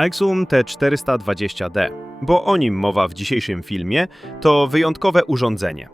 Exum T420D, bo o nim mowa w dzisiejszym filmie, to wyjątkowe urządzenie.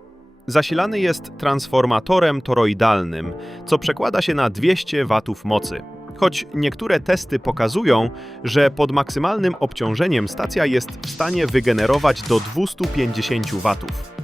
Zasilany jest transformatorem toroidalnym, co przekłada się na 200 watów mocy. Choć niektóre testy pokazują, że pod maksymalnym obciążeniem stacja jest w stanie wygenerować do 250 watów.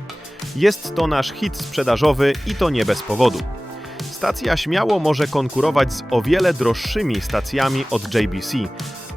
Jest to nasz hit sprzedażowy i to nie bez powodu. Stacja śmiało może konkurować z o wiele droższymi stacjami od JBC,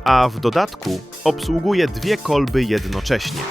a w dodatku obsługuje dwie kolby jednocześnie.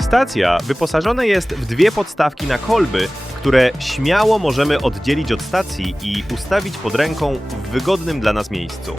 Stacja wyposażona jest w dwie podstawki na kolby, które śmiało możemy oddzielić od stacji i ustawić pod ręką w wygodnym dla nas miejscu.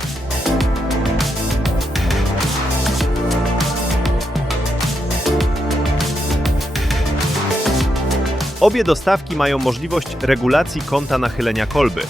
Obie dostawki mają możliwość regulacji kąta nachylenia kolby.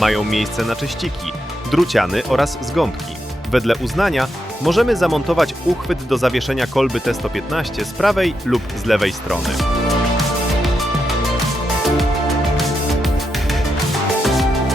Mają miejsce na czyściki, druciany oraz zgąbki. Wedle uznania możemy zamontować uchwyt do zawieszenia kolby T115 z prawej lub z lewej strony.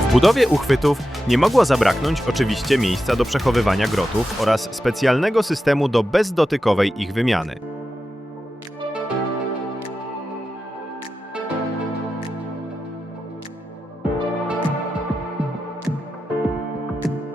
W budowie uchwytów nie mogło zabraknąć oczywiście miejsca do przechowywania grotów oraz specjalnego systemu do bezdotykowej ich wymiany.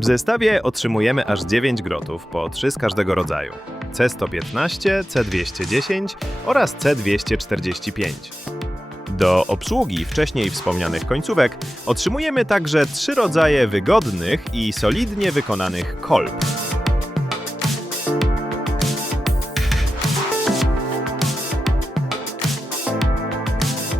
W zestawie otrzymujemy aż 9 grotów, po 3 z każdego rodzaju. C115, C210 oraz C245. Do obsługi wcześniej wspomnianych końcówek otrzymujemy także trzy rodzaje wygodnych i solidnie wykonanych kolb.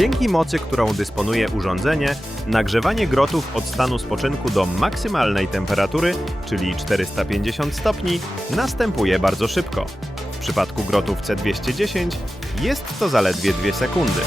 Dzięki mocy, którą dysponuje urządzenie, nagrzewanie grotów od stanu spoczynku do maksymalnej temperatury, czyli 450 stopni, następuje bardzo szybko. W przypadku grotów C210 jest to zaledwie 2 sekundy.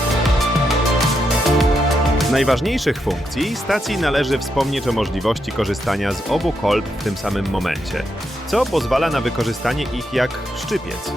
Z najważniejszych funkcji stacji należy wspomnieć o możliwości korzystania z obu kolb w tym samym momencie, co pozwala na wykorzystanie ich jak szczypiec.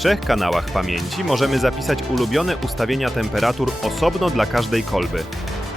Trzech kanałach pamięci możemy zapisać ulubione ustawienia temperatur osobno dla każdej kolby.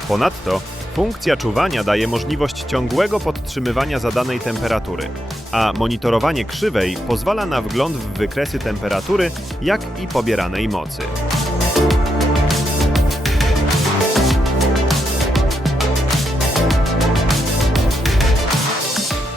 Ponadto funkcja czuwania daje możliwość ciągłego podtrzymywania zadanej temperatury, a monitorowanie krzywej pozwala na wgląd w wykresy temperatury, jak i pobieranej mocy.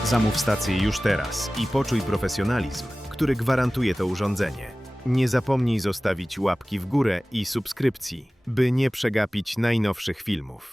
Zamów stację już teraz i poczuj profesjonalizm, który gwarantuje to urządzenie. Nie zapomnij zostawić łapki w górę i subskrypcji, by nie przegapić najnowszych filmów.